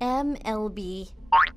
MLB.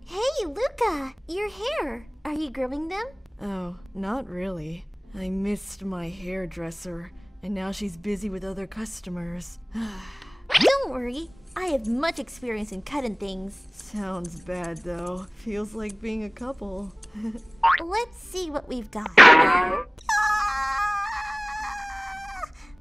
Hey, Luka! Your hair! Are you grooming them? Oh, not really. I missed my hairdresser, and now she's busy with other customers. Don't worry, I have much experience in cutting things. Sounds bad though. Feels like being a couple. Let's see what we've got.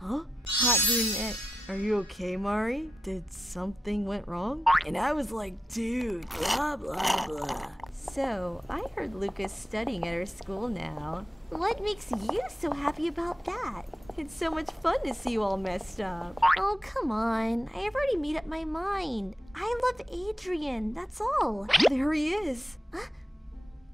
Huh? Hot brunette. Are you okay, Mari? Did something went wrong? And I was like, dude, blah blah blah. So, I heard Luka's studying at her school now. What makes you so happy about that? It's so much fun to see you all messed up. Oh, come on. I have already made up my mind. I love Adrien, that's all. There he is.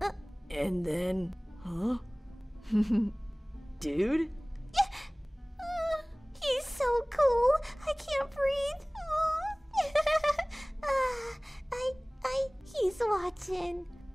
Uh, And then, huh? dude?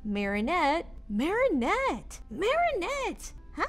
Marinette? Marinette! Marinette! Huh?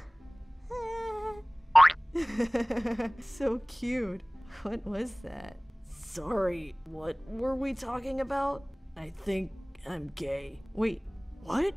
Uh, so cute. What was that? Sorry, what were we talking about? I think I'm gay. Wait, what?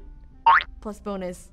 Plus bonus.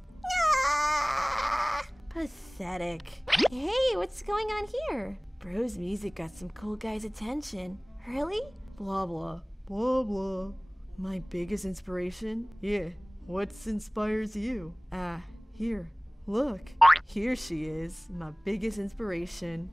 Pathetic. Hey, what's going on here? Bro's music got some cool guys' attention. Really? Blah blah. Blah blah. My biggest inspiration? Yeah. What inspires you? Ah, here. Look. Here she is, my biggest inspiration.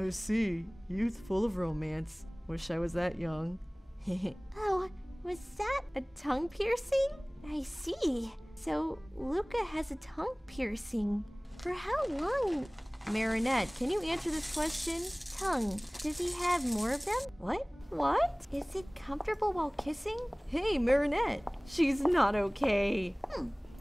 I see. Youth full of romance. Wish I was that young. Oh, was that A tongue piercing? I see. So Luka has a tongue piercing. For how long? Marinette, can you answer this question? Tongue. Does he have more of them? What? What? Is it comfortable while kissing? Hey, Marinette. She's not okay. Hmm.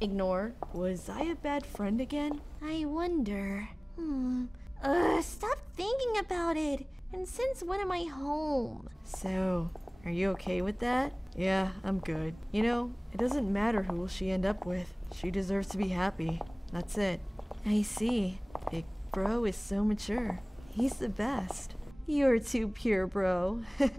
Ignore. Was I a bad friend again? I wonder. Hmm. Ugh, stop thinking about it. And since when am I home? So, are you okay with that? Yeah, I'm good. You know, it doesn't matter who will she end up with. She deserves to be happy. That's it. I see. Big bro is so mature. He's the best. You're too pure, bro.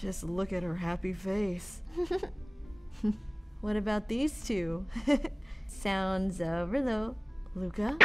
Just look at her happy face. what about these two? Sounds over though. Luka?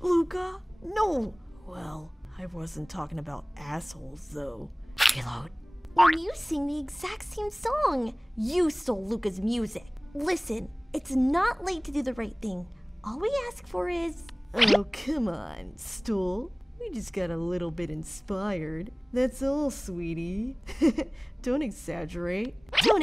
Luka? No! Well, I wasn't talking about assholes, though. Reload. When you sing the exact same song, you stole Luka's music. Listen, it's not late to do the right thing. All we ask for is. Oh, come on, Stool. We just got a little bit inspired. That's all, sweetie. Don't exaggerate. Don't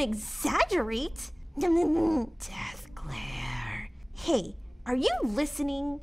exaggerate! Death glare. Hey, are you listening?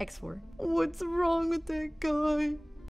X4. What's wrong with that guy?